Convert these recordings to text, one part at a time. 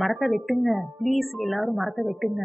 மரத்தை வெட்டுங்க. ப்ளீஸ் எல்லாரும் மரத்தை வெட்டுங்க.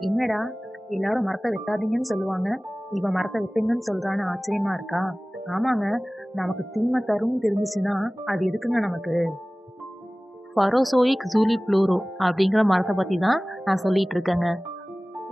என்னடா? எல்லாரும் மரத்தை வெட்டாதீங்கன்னு சொல்லுவாங்க. இவன் மரத்தை வெட்டுங்கன்னு சொல்றான்னு ஆச்சரியமா இருக்கா? ஆமாங்க. நமக்கு தீமை தரும் தெரிஞ்சிச்சுன்னா அது எதுக்குங்க நமக்கு? ஃபரோசோயிக் ஜூலி ப்ளூரோ அப்படிங்கிற மரத்தை பற்றி தான் நான் சொல்லிட்டு இருக்கேங்க.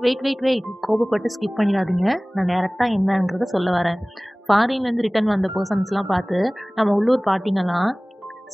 வெயிட் வெயிட் வெயிட் கோபப்பட்டு ஸ்கிப் பண்ணிடாதீங்க. நான் டேரெக்டாக என்னங்கிறத சொல்ல வரேன். ஃபாரின்லேருந்து ரிட்டர்ன் வந்த பர்சன்ஸ்லாம் பார்த்து நம்ம உள்ளூர் பாட்டிங்கெல்லாம்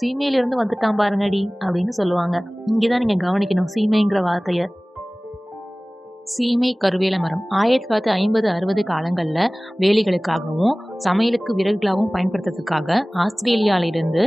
சீமையிலேருந்து வந்துட்டான் பாருங்கடி அப்படின்னு சொல்லுவாங்க. இங்கே தான் நீங்கள் கவனிக்கணும் சீமைங்கிற வார்த்தையை. சீமை கருவேல மரம். ஆயிரத்தி தொள்ளாயிரத்தி ஐம்பது அறுபது காலங்களில் வேலிகளுக்காகவும் சமையலுக்கு விறகுகளாகவும் பயன்படுத்துறதுக்காக ஆஸ்திரேலியாவிலிருந்து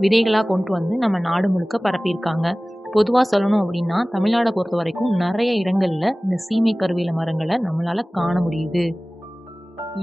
விதைகளாக கொண்டு வந்து நம்ம நாடு முழுக்க பரப்பியிருக்காங்க. பொதுவாக சொல்லணும் அப்படின்னா தமிழ்நாடை பொறுத்த வரைக்கும் நிறைய இடங்களில் இந்த சீமை கருவேல மரங்களை நம்மளால் காண முடியுது.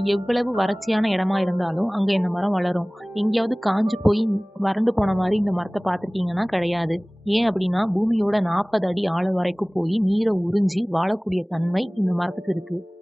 எவ்வளவு வறட்சியான இடமா இருந்தாலும் அங்கே இந்த மரம் வளரும். எங்கேயாவது காஞ்சு போய் வறண்டு போன மாதிரி இந்த மரத்தை பார்த்துருக்கீங்கன்னா கிடையாது. ஏன் அப்படின்னா பூமியோட நாற்பது அடி ஆழம் வரைக்கும் போய் நீரை உறிஞ்சி வாழக்கூடிய தன்மை இந்த மரத்துக்கு இருக்கு.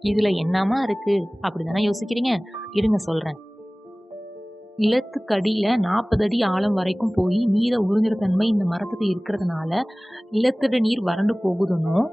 இதுல என்னமா இருக்கு? அப்படிதானே யோசிக்கிறீங்க? இருங்க சொல்றேன். நிலத்துக்கடியில் நாற்பது அடி ஆழம் வரைக்கும் போய் நீரை உறிஞ்சுற தன்மை இந்த மரத்துக்கு இருக்கிறதுனால நிலத்தடி நீர் வறண்டு போகுதுன்னு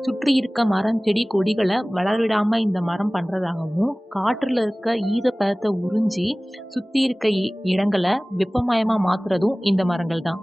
சுற்றி இருக்க மரம் செடி கொடிகளை வளரவிடாம இந்த மரம் பண்றதாகவும் காற்றுல இருக்க ஈரப்பதத்தை உறிஞ்சி சுத்தி இருக்க இ- இடங்களை வெப்பமயமா மாத்துறதும் இந்த மரங்கள் தான்.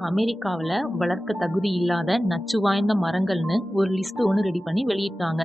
அமெரிக்காவில் வளர்க்க தகுதி இல்லாத நச்சு வாய்ந்த மரங்கள்னு ஒரு லிஸ்ட் ஒன்று ரெடி பண்ணி வெளியிட்டாங்க.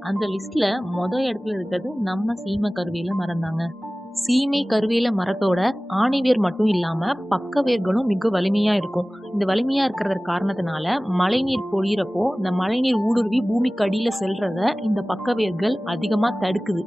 அந்த லிஸ்ட்ல மொதல் இடத்துல இருக்கிறது நம்ம சீம கருவேல மரம் தாங்க. சீமை கருவேல மரத்தோட ஆணிவேர் மட்டும் இல்லாம பக்க வேர்களும் மிக வலிமையா இருக்கும். இந்த வலிமையா இருக்கிற காரணத்தினால மழைநீர் பொழியிறப்போ இந்த மழைநீர் ஊடுருவி பூமிக்கு அடியில் செல்றத இந்த பக்க வேர்கள் அதிகமா தடுக்குது.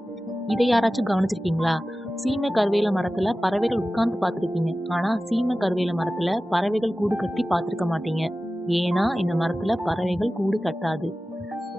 இதை யாராச்சும் கவனிச்சிருக்கீங்களா? சீமை கருவேல மரத்துல பறவைகள் உட்கார்ந்து பார்த்துருக்கீங்க ஆனா சீமை கருவேல மரத்துல பறவைகள் கூடு கட்டி பார்த்துருக்க மாட்டீங்க. ஏன்னா இந்த மரத்துல பறவைகள் கூடு கட்டாது.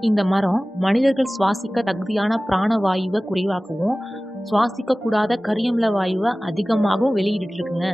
இந்த மரம் மனிதர்கள் சுவாசிக்க தகுதியான பிராணவாயுவை குறைவாகவும் சுவாசிக்க கூடாத கரியம்ல வாயுவை அதிகமாகவும் வெளியிட்டு இருக்குங்க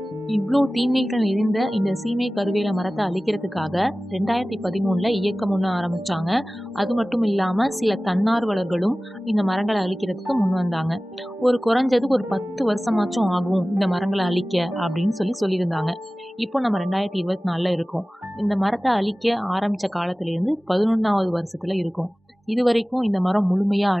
இவ்வளோ தீமைகள் நிறைந்த இந்த சீமை கருவேல மரத்தை அழிக்கிறதுக்காக ரெண்டாயிரத்தி பதிமூணில் இயக்கம் ஒன்று ஆரம்பித்தாங்க அது மட்டும் இல்லாமல் சில தன்னார்வலர்களும் இந்த மரங்களை அழிக்கிறதுக்கு முன் வந்தாங்க. ஒரு குறைஞ்சது ஒரு பத்து வருஷமாச்சும் ஆகும் இந்த மரங்களை அழிக்க அப்படின்னு சொல்லி சொல்லியிருந்தாங்க. இப்போ நம்ம ரெண்டாயிரத்தி இருபத்தி நாலில் இருக்கோம். இந்த மரத்தை அழிக்க ஆரம்பித்த காலத்துலேருந்து பதினொன்றாவது வருஷத்தில் இருக்கும். இது வரைக்கும் இந்த மரம் முழுமையாக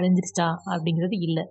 அழிஞ்சிருச்சா அப்படிங்கிறது இல்லை.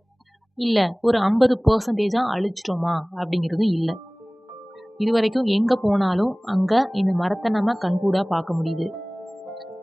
இல்லை ஒரு ஐம்பது பர்சன்டேஜாக அழிச்சிட்டோமா அப்படிங்கிறது இல்லை. இது வரைக்கும் எங்கே போனாலும் அங்கே இந்த மரத்தை நம்ம கண்கூடாக பார்க்க முடியுது.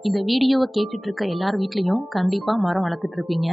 இந்த வீடியோவை கேட்டுட்ருக்க எல்லார் வீட்லேயும் கண்டிப்பாக மரம் வளர்த்துட்ருப்பீங்க.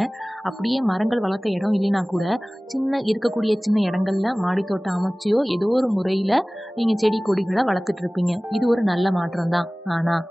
அப்படியே மரங்கள் வளர்க்க இடம் இல்லைனா கூட சின்ன இருக்கக்கூடிய சின்ன இடங்கள்ல மாடித்தோட்டம் அமைச்சியோ ஏதோ ஒரு முறையில் நீங்கள் செடி கொடிகளை வளர்த்துட்ருப்பீங்க. இது ஒரு நல்ல மாற்றம் தான் ஆனால்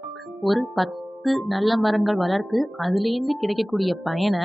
ஒரு பத்து நல்ல மரங்கள் வளர்த்து அதுலேருந்து கிடைக்கக்கூடிய பயனை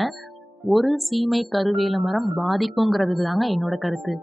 ஒரு சீமை கருவேல மரம் பாதிக்குங்கிறது தாங்க என்னோட கருத்து.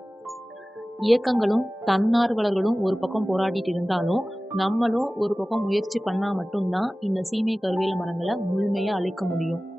இயக்கங்களும் தன்னார்வலர்களும் ஒரு பக்கம் போராடிட்டு இருந்தாலும் நம்மளும் ஒரு பக்கம் முயற்சி பண்ணால் மட்டும்தான் இந்த சீமை கருவேல மரங்களை முழுமையாக அழிக்க முடியும்.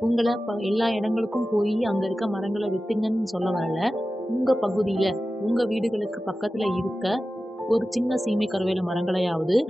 உங்களை ப எல்லா இடங்களுக்கும் போய் அங்கே இருக்க மரங்களை வெட்டுங்கன்னு சொல்ல வரல. உங்கள் பகுதியில் உங்கள் வீடுகளுக்கு பக்கத்தில் இருக்க ஒரு சின்ன சீமை கருவேல மரங்களையாவது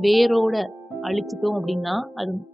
வேரோட அழிச்சிட்டோம் அப்படின்னா அது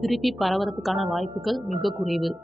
திருப்பி பரவறதுக்கான வாய்ப்புகள் மிக குறைவு.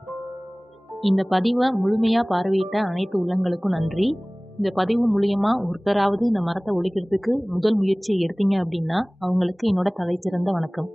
இந்த பதிவை முழுமையாக பார்வையிட்ட அனைத்து உள்ளங்களுக்கும் நன்றி. இந்த பதிவு மூலியமாக ஒருத்தராவது இந்த மரத்தை ஒழிக்கிறதுக்கு முதல் முயற்சியை எடுத்தீங்க அப்படின்னா அவங்களுக்கு என்னோட தலைச்சிறந்த வணக்கம்.